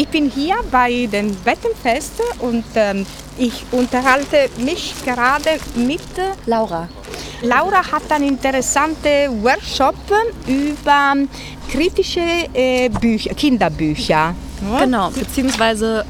Ich bin hier bei dem Wettenfest und ähm, ich unterhalte mich gerade mit Laura. Laura hat einen interessanten Workshop über kritische äh, Bücher, Kinderbücher. Genau, beziehungsweise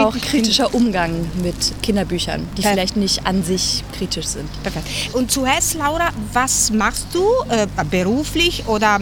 auch kritischer Umgang mit Kinderbüchern, die Perfekt. vielleicht nicht an sich kritisch sind. Perfekt. Und zuerst, Laura, was machst du äh, beruflich oder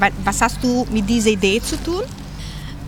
wa- was hast du mit dieser Idee zu tun?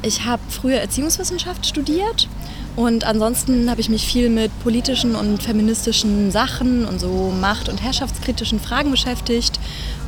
Ich habe früher Erziehungswissenschaft studiert und ansonsten habe ich mich viel mit politischen und feministischen Sachen und so macht- und herrschaftskritischen Fragen beschäftigt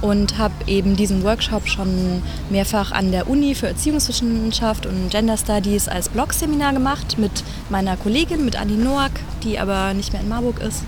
und habe eben diesen Workshop schon mehrfach an der Uni für Erziehungswissenschaft und Gender Studies als Blogseminar gemacht mit meiner Kollegin, mit Anni Noack, die aber nicht mehr in Marburg ist.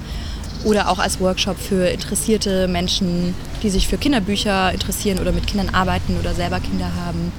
Oder auch als Workshop für interessierte Menschen, die sich für Kinderbücher interessieren oder mit Kindern arbeiten oder selber Kinder haben.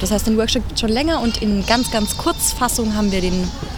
Das heißt, den Workshop gibt es schon länger und in ganz, ganz Kurzfassung habe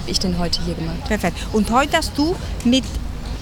ich den heute hier gemacht. Perfekt. Und heute hast du mit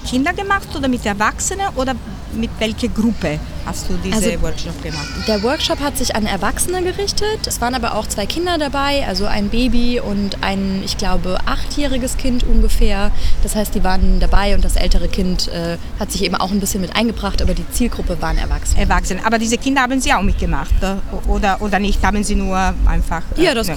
Kindern gemacht oder mit Erwachsenen oder mit welcher Gruppe hast du diesen Also- Workshop gemacht? Der Workshop hat sich an Erwachsene gerichtet. Es waren aber auch zwei Kinder dabei, also ein Baby und ein, ich glaube, achtjähriges Kind ungefähr. Das heißt, die waren dabei und das ältere Kind äh, hat sich eben auch ein bisschen mit eingebracht, aber die Zielgruppe waren Erwachsene. Erwachsene. Aber diese Kinder haben sie auch mitgemacht äh, oder, oder nicht? Haben sie nur einfach... äh, Ja, das ne?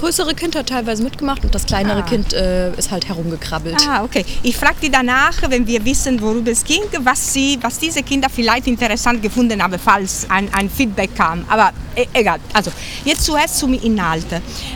größere Kind hat teilweise mitgemacht und das kleinere Ah. Kind äh, ist halt herumgekrabbelt. Ah, okay. Ich frage die danach, wenn wir wissen, worüber es ging, was, sie, was diese Kinder vielleicht interessant gefunden haben, falls ein, ein Feedback kam. Aber e egal. Also, jetzt zuerst zum Inhalt.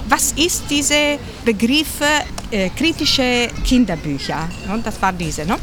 Was ist diese Begriff äh, kritische Kinderbücher? Ne, Das war diese, ne?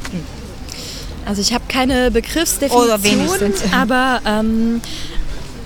Also ich habe keine Oder Begriffsdefinition, aber ähm,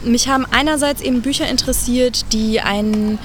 mich haben einerseits eben Bücher interessiert, die einen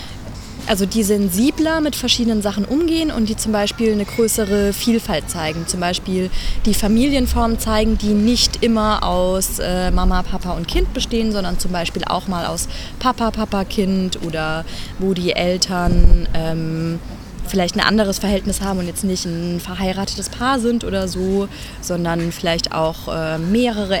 also die sensibler mit verschiedenen Sachen umgehen und die zum Beispiel eine größere Vielfalt zeigen. Zum Beispiel die Familienformen zeigen, die nicht immer aus äh, Mama, Papa und Kind bestehen, sondern zum Beispiel auch mal aus Papa, Papa, Kind oder wo die Eltern ähm, vielleicht ein anderes Verhältnis haben und jetzt nicht ein verheiratetes Paar sind oder so, sondern vielleicht auch äh, mehrere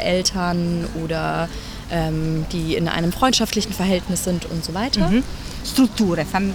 Eltern oder ähm, die in einem freundschaftlichen Verhältnis sind und so weiter. Strukturen, fam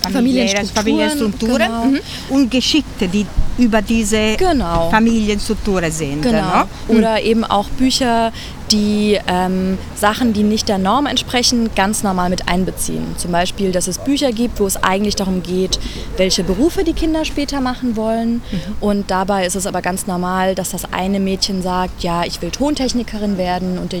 Familienstrukturen, Familienstrukturen genau. mhm. und Geschichte, die über diese Genau. Familienstrukturen sind. Genau. Ne? Oder eben auch Bücher, die ähm, Sachen, die nicht der Norm entsprechen, ganz normal mit einbeziehen. Zum Beispiel, dass es Bücher gibt, wo es eigentlich darum geht, welche Berufe die Kinder später machen wollen. Und dabei ist es aber ganz normal, dass das eine Mädchen sagt, ja, ich will Tontechnikerin werden und der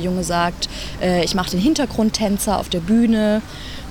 Junge sagt, äh, ich mache den Hintergrundtänzer auf der Bühne.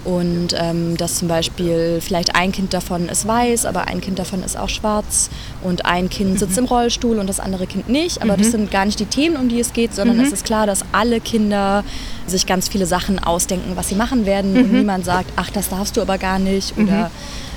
Und ähm, dass zum Beispiel vielleicht ein Kind davon ist weiß, aber ein Kind davon ist auch schwarz. Und ein Kind sitzt im Rollstuhl und das andere Kind nicht. Aber das sind gar nicht die Themen, um die es geht, sondern es ist klar, dass alle Kinder sich ganz viele Sachen ausdenken, was sie machen werden. Und niemand sagt, ach, das darfst du aber gar nicht. Oder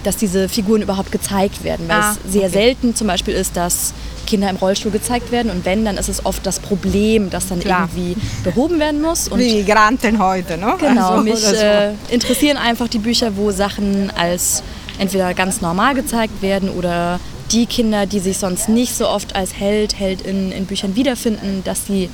dass diese Figuren überhaupt gezeigt werden. Weil Ah, es sehr okay. selten zum Beispiel ist, dass Kinder im Rollstuhl gezeigt werden und wenn, dann ist es oft das Problem, das dann Klar. irgendwie behoben werden muss. Und Wie Migranten heute, ne? Genau, Also, mich äh, interessieren einfach die Bücher, wo Sachen als entweder ganz normal gezeigt werden oder die Kinder, die sich sonst nicht so oft als Held, Heldin in Büchern wiederfinden, dass sie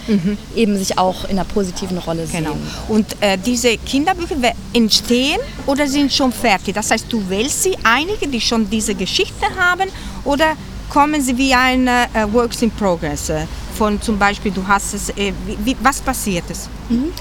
eben sich auch in einer positiven Rolle sehen. Genau. Und äh, diese Kinderbücher entstehen oder sind schon fertig? Das heißt, du wählst sie, einige, die schon diese Geschichte haben, oder kommen sie wie ein äh, Works in Progress? Äh, von zum Beispiel, du hast es, äh, wie, was passiert es?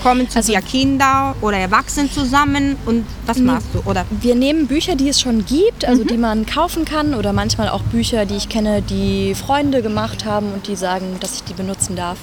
Kommen zu Also- dir Kinder oder Erwachsene zusammen und was machst du? Oder Wir nehmen Bücher, die es schon gibt, also die man kaufen kann oder manchmal auch Bücher, die ich kenne, die Freunde gemacht haben und die sagen, dass ich die benutzen darf.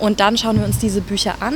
Und dann schauen wir uns diese Bücher an.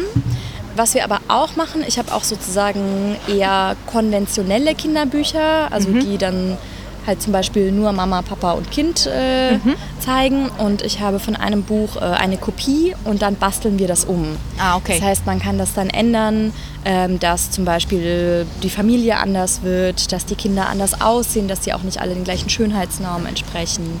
Was wir aber auch machen, ich habe auch sozusagen eher konventionelle Kinderbücher, also die dann halt zum Beispiel nur Mama, Papa und Kind äh, zeigen. Und ich habe von einem Buch äh, eine Kopie und dann basteln wir das um. Ah, okay. Das heißt, man kann das dann ändern, ähm, dass zum Beispiel die Familie anders wird, dass die Kinder anders aussehen, dass sie auch nicht alle den gleichen Schönheitsnormen entsprechen.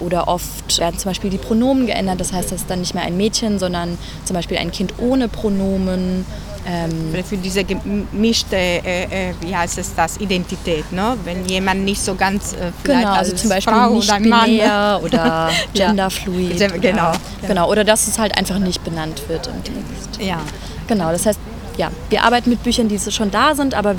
Oder oft werden zum Beispiel die Pronomen geändert, das heißt, das ist dann nicht mehr ein Mädchen, sondern zum Beispiel ein Kind ohne Pronomen. Ähm, für diese gemischte, äh, äh, wie heißt es das, Identität, ne? Wenn jemand nicht so ganz äh, vielleicht Genau, also als zum Beispiel Frau nicht oder Mann, oder genderfluid. Gen- genau. Oder, genau, oder dass es halt einfach nicht benannt wird im Text. Ja. Genau, das heißt, ja, wir arbeiten mit Büchern, die schon da sind, aber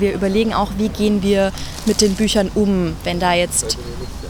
wir überlegen auch, wie gehen wir mit den Büchern um, wenn da jetzt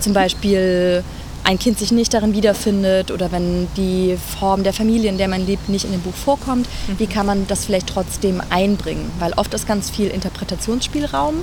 zum Beispiel ein Kind sich nicht darin wiederfindet oder wenn die Form der Familie, in der man lebt, nicht in dem Buch vorkommt, mhm. wie kann man das vielleicht trotzdem einbringen? Weil oft ist ganz viel Interpretationsspielraum.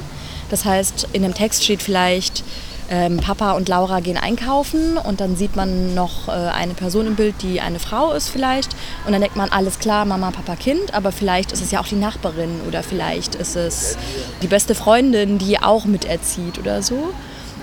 Das heißt, in dem Text steht vielleicht, ähm, Papa und Laura gehen einkaufen und dann sieht man noch äh, eine Person im Bild, die eine Frau ist vielleicht. Und dann denkt man, alles klar, Mama, Papa, Kind, aber vielleicht ist es ja auch die Nachbarin oder vielleicht ist es die beste Freundin, die auch miterzieht oder so.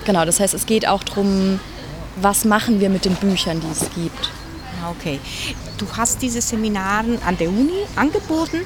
Genau, das heißt, es geht auch darum, was machen wir mit den Büchern, die es gibt. Okay. Du hast diese Seminare an der Uni angeboten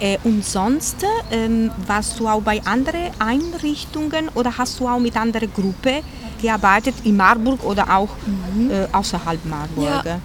äh, und sonst ähm, warst du auch bei anderen Einrichtungen oder hast du auch mit anderen Gruppen gearbeitet in Marburg oder auch mhm. äh, außerhalb Marburg? Ja.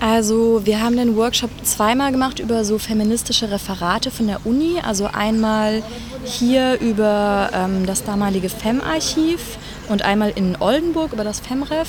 Also wir haben den Workshop zweimal gemacht über so feministische Referate von der Uni. Also einmal hier über ähm, das damalige FEM-Archiv und einmal in Oldenburg über das FEMREF.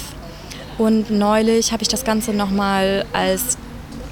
Und neulich habe ich das Ganze nochmal als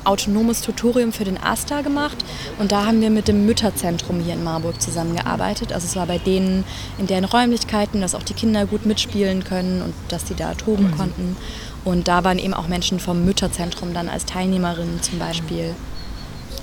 autonomes Tutorium für den AStA gemacht und da haben wir mit dem Mütterzentrum hier in Marburg zusammengearbeitet. Also es war bei denen in deren Räumlichkeiten, dass auch die Kinder gut mitspielen können und dass sie da toben mhm. konnten. Und da waren eben auch Menschen vom Mütterzentrum dann als Teilnehmerinnen zum Beispiel.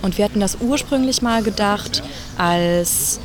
Und wir hatten das ursprünglich mal gedacht als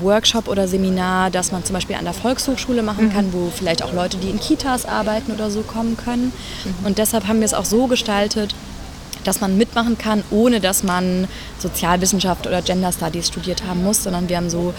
Workshop oder Seminar, das man zum Beispiel an der Volkshochschule machen mhm. kann, wo vielleicht auch Leute, die in Kitas arbeiten oder so kommen können. Und deshalb haben wir es auch so gestaltet, dass man mitmachen kann, ohne dass man Sozialwissenschaft oder Gender Studies studiert haben muss, sondern wir haben so,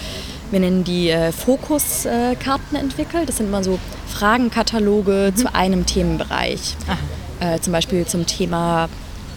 wir nennen die äh, Fokuskarten äh, entwickelt. Das sind immer so Fragenkataloge mhm. zu einem Themenbereich. Äh, zum Beispiel zum Thema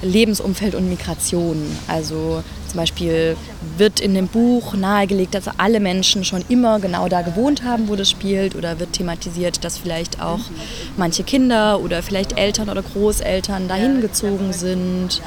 Lebensumfeld und Migration. Also zum Beispiel wird in dem Buch nahegelegt, dass alle Menschen schon immer genau da gewohnt haben, wo das spielt, oder wird thematisiert, dass vielleicht auch manche Kinder oder vielleicht Eltern oder Großeltern dahin gezogen sind.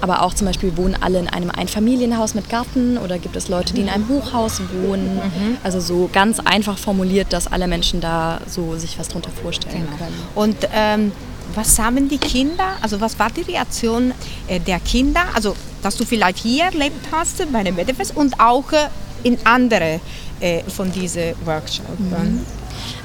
Aber auch zum Beispiel wohnen alle in einem Einfamilienhaus mit Garten oder gibt es Leute, die in einem Hochhaus wohnen. Mhm. Also so ganz einfach formuliert, dass alle Menschen da so sich was darunter vorstellen genau. können. Und ähm, was haben die Kinder, also was war die Reaktion äh, der Kinder, also dass du vielleicht hier erlebt hast bei dem Medefest und auch äh, in andere äh, von diesen Workshops? Mhm.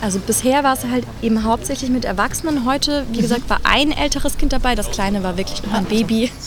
Also bisher war es halt eben hauptsächlich mit Erwachsenen. Heute, wie gesagt, war ein älteres Kind dabei. Das kleine war wirklich noch ein Baby.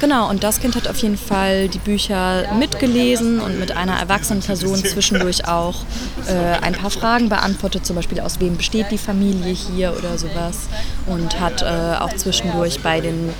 Genau, und das Kind hat auf jeden Fall die Bücher mitgelesen und mit einer erwachsenen Person zwischendurch auch äh, ein paar Fragen beantwortet. Zum Beispiel, aus wem besteht die Familie hier oder sowas. Und hat äh, auch zwischendurch bei den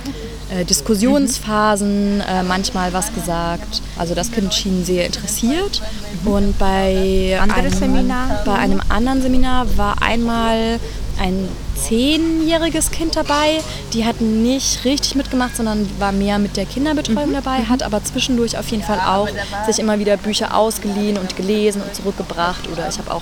äh, Diskussionsphasen äh, manchmal was gesagt. Also das Kind schien sehr interessiert. Und bei einem, bei einem anderen Seminar war einmal ein zehnjähriges Kind dabei. Die hat nicht richtig mitgemacht, sondern war mehr mit der Kinderbetreuung mhm. dabei, hat aber zwischendurch auf jeden Fall auch sich immer wieder Bücher ausgeliehen und gelesen und zurückgebracht. Oder ich habe auch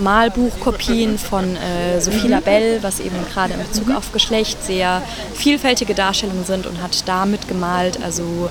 Malbuchkopien von äh, Sophie mhm. Labelle, was eben gerade in Bezug auf Geschlecht sehr vielfältige Darstellungen sind und hat da mitgemalt. Also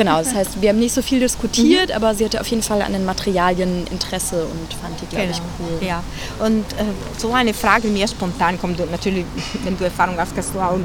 genau, das heißt, wir haben nicht so viel diskutiert, mhm. aber sie hatte auf jeden Fall an den Materialien Interesse und fand die, glaube genau. ich, cool. Ja, und äh, so eine Frage mir spontan kommt natürlich, wenn du Erfahrung hast, kannst du auch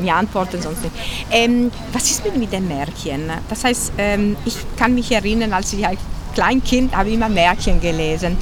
mir antworten, sonst nicht. Ähm, was ist mit, mit den Märchen? Das heißt, ähm, ich kann mich erinnern, als ich als Kleinkind habe ich immer Märchen gelesen.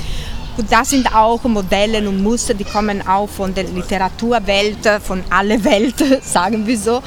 Und das sind auch Modelle und Muster, die kommen auch von der Literaturwelt, von aller Welt, sagen wir so.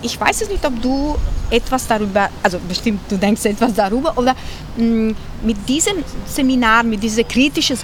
Ich weiß es nicht, ob du etwas darüber, also bestimmt du denkst etwas darüber, oder mm, mit diesem Seminar, mit diesen kritischen,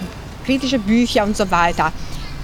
kritischen Büchern und so weiter,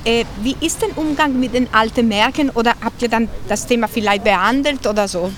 äh, wie ist der Umgang mit den alten Märchen oder habt ihr dann das Thema vielleicht behandelt oder so?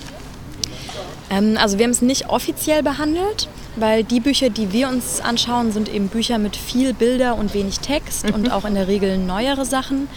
Ähm, also wir haben es nicht offiziell behandelt weil die Bücher, die wir uns anschauen, sind eben Bücher mit viel Bilder und wenig Text mhm. und auch in der Regel neuere Sachen.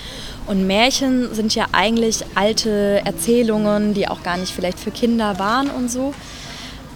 Und Märchen sind ja eigentlich alte Erzählungen, die auch gar nicht vielleicht für Kinder waren und so.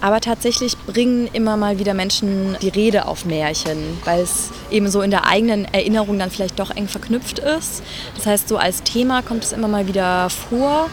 Aber tatsächlich bringen immer mal wieder Menschen die Rede auf Märchen, weil es eben so in der eigenen Erinnerung dann vielleicht doch eng verknüpft ist. Das heißt, so als Thema kommt es immer mal wieder vor.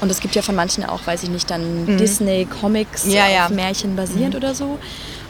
Und es gibt ja von manchen auch, weiß ich nicht, dann mhm. Disney-Comics ja, ja. auf Märchen basierend mhm. oder so.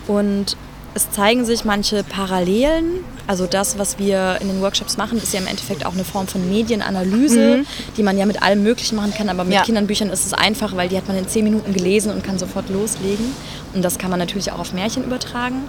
Und es zeigen sich manche Parallelen. Also das, was wir in den Workshops machen, ist ja im Endeffekt auch eine Form von Medienanalyse, mhm. die man ja mit allem Möglichen machen kann. Aber mit ja. Kindernbüchern ist es einfach, weil die hat man in zehn Minuten gelesen und kann sofort loslegen. Und das kann man natürlich auch auf Märchen übertragen.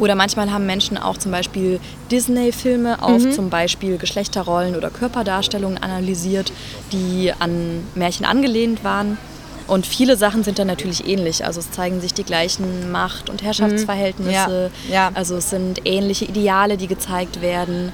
Oder manchmal haben Menschen auch zum Beispiel Disney-Filme auf mhm. zum Beispiel Geschlechterrollen oder Körperdarstellungen analysiert, die an Märchen angelehnt waren. Und viele Sachen sind dann natürlich ähnlich. Also es zeigen sich die gleichen Macht- und Herrschaftsverhältnisse. Ja. Ja. Also es sind ähnliche Ideale, die gezeigt werden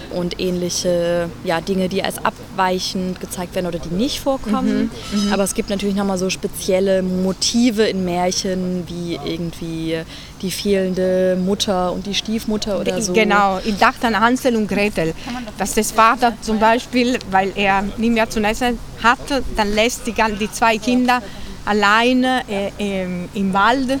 und ähnliche ja, Dinge, die als abweichend gezeigt werden oder die nicht vorkommen. Mhm, mhm. Aber es gibt natürlich nochmal so spezielle Motive in Märchen, wie irgendwie die fehlende Mutter und die Stiefmutter oder so. Genau, ich dachte an Hansel und Gretel, dass das Vater zum Beispiel, weil er nicht mehr zu essen hatte, dann lässt die, die zwei Kinder alleine äh, ähm, im Wald,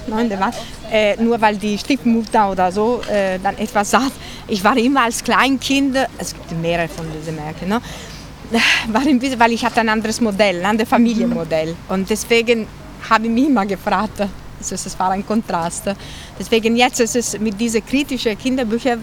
äh, nur weil die Stiefmutter oder so äh, dann etwas sagt. Ich war immer als Kleinkind, es gibt mehrere von diesen Märkten, ne, war ein bisschen, weil ich hatte ein anderes Modell, ein anderes Familienmodell und deswegen habe ich mich immer gefragt, also es war ein Kontrast. Deswegen jetzt ist es mit diesen kritischen Kinderbüchern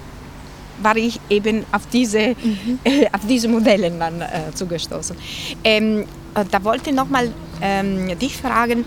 war ich eben auf diese, mhm. äh, auf diese Modelle dann äh, zugestoßen. Ähm, äh, da wollte ich nochmal ähm, dich fragen,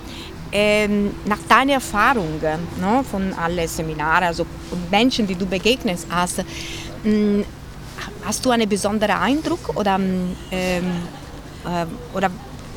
ähm, nach deiner Erfahrung ne, von allen Seminaren, also Menschen, die du begegnet hast, mh, mm, hast du einen besonderen Eindruck oder, ähm, äh, oder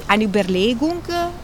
eine Überlegung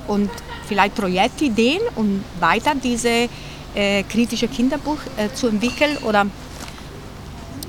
und vielleicht Projektideen, um weiter diese äh, kritische Kinderbuch äh, zu entwickeln oder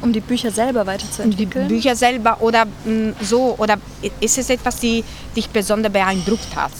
um die Bücher selber weiterzuentwickeln? Die Bücher selber oder mh, mm, so oder ist es etwas, die dich besonders beeindruckt hat?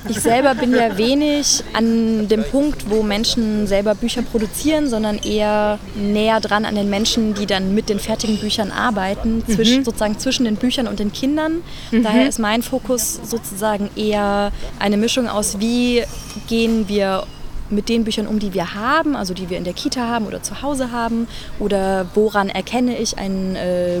Ich selber bin ja wenig an dem Punkt, wo Menschen selber Bücher produzieren, sondern eher näher dran an den Menschen, die dann mit den fertigen Büchern arbeiten, mhm. zwischen, sozusagen zwischen den Büchern und den Kindern. Mhm. Daher ist mein Fokus sozusagen eher eine Mischung aus, wie gehen wir mit den Büchern um, die wir haben, also die wir in der Kita haben oder zu Hause haben? Oder woran erkenne ich ein äh,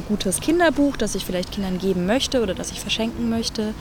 gutes Kinderbuch, das ich vielleicht Kindern geben möchte oder das ich verschenken möchte?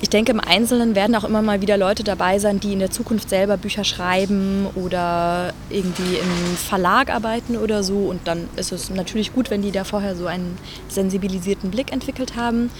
Ich denke, im Einzelnen werden auch immer mal wieder Leute dabei sein, die in der Zukunft selber Bücher schreiben oder irgendwie im Verlag arbeiten oder so. Und dann ist es natürlich gut, wenn die da vorher so einen sensibilisierten Blick entwickelt haben.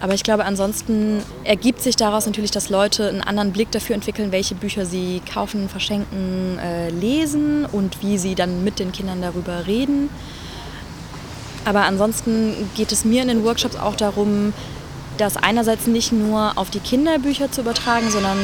Aber ich glaube, ansonsten ergibt sich daraus natürlich, dass Leute einen anderen Blick dafür entwickeln, welche Bücher sie kaufen, verschenken, äh, lesen und wie sie dann mit den Kindern darüber reden. Aber ansonsten geht es mir in den Workshops auch darum, das einerseits nicht nur auf die Kinderbücher zu übertragen, sondern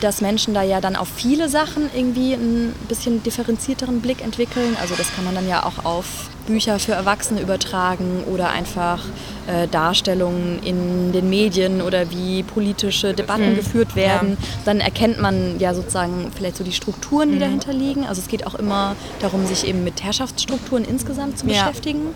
dass Menschen da ja dann auf viele Sachen irgendwie einen bisschen differenzierteren Blick entwickeln. Also das kann man dann ja auch auf Bücher für Erwachsene übertragen oder einfach äh, Darstellungen in den Medien oder wie politische Debatten mhm. geführt werden. Ja. Dann erkennt man ja sozusagen vielleicht so die Strukturen, die mhm. dahinter liegen. Also es geht auch immer darum, sich eben mit Herrschaftsstrukturen insgesamt zu ja. beschäftigen.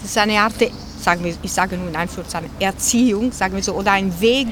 Das ist eine Art sagen wir, ich sage nur in Anführungszeichen, Erziehung, sagen wir so, oder ein Weg,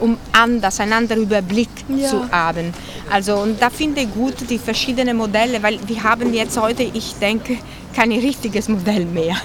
um anders, einen anderen Überblick ja. zu haben. Also und da finde ich gut die verschiedenen Modelle, weil wir haben jetzt heute, ich denke, kein richtiges Modell mehr,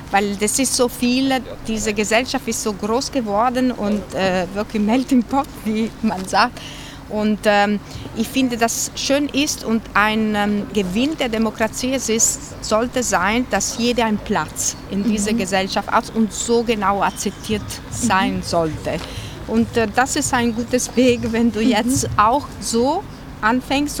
weil das ist so viel, diese Gesellschaft ist so groß geworden und äh, wirklich melting pot, wie man sagt. Und ähm, ich finde, dass schön ist und ein ähm, Gewinn der Demokratie ist, sollte sein, dass jeder einen Platz in mhm. dieser Gesellschaft hat und so genau akzeptiert sein mhm. sollte. Und äh, das ist ein gutes Weg, wenn du mhm. jetzt auch so anfängst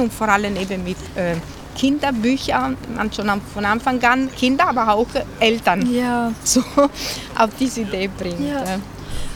und vor allem eben mit äh, Kinderbüchern, man schon von Anfang an Kinder, aber auch Eltern ja. so auf diese Idee bringt. Ja.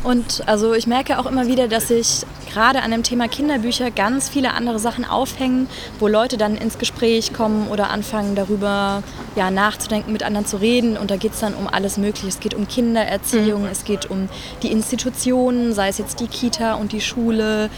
Und also ich merke auch immer wieder, dass sich gerade an dem Thema Kinderbücher ganz viele andere Sachen aufhängen, wo Leute dann ins Gespräch kommen oder anfangen darüber ja, nachzudenken, mit anderen zu reden. Und da geht es dann um alles Mögliche. Es geht um Kindererziehung, mhm. es geht um die Institutionen, sei es jetzt die Kita und die Schule.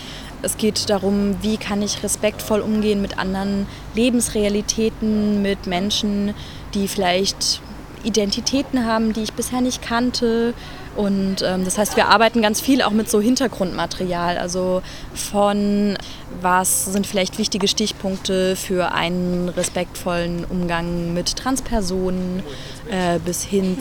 Es geht darum, wie kann ich respektvoll umgehen mit anderen Lebensrealitäten, mit Menschen, die vielleicht Identitäten haben, die ich bisher nicht kannte. Und ähm, das heißt, wir arbeiten ganz viel auch mit so Hintergrundmaterial, also von was sind vielleicht wichtige Stichpunkte für einen respektvollen Umgang mit Transpersonen äh, bis hin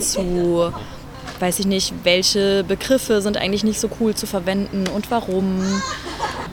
zu, weiß ich nicht, welche Begriffe sind eigentlich nicht so cool zu verwenden und warum.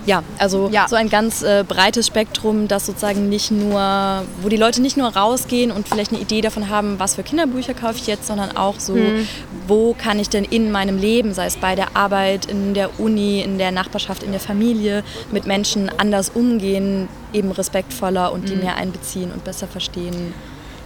Ja, also Ja. so ein ganz äh, breites Spektrum, das sozusagen nicht nur, wo die Leute nicht nur rausgehen und vielleicht eine Idee davon haben, was für Kinderbücher kaufe ich jetzt, sondern auch so, Mhm. wo kann ich denn in meinem Leben, sei es bei der Arbeit, in der Uni, in der Nachbarschaft, in der Familie, mit Menschen anders umgehen, eben respektvoller und die Mhm. mehr einbeziehen und besser verstehen.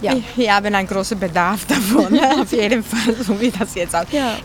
Ja. Wir haben einen großen Bedarf davon, auf jeden Fall, so wie das jetzt auch. Ja.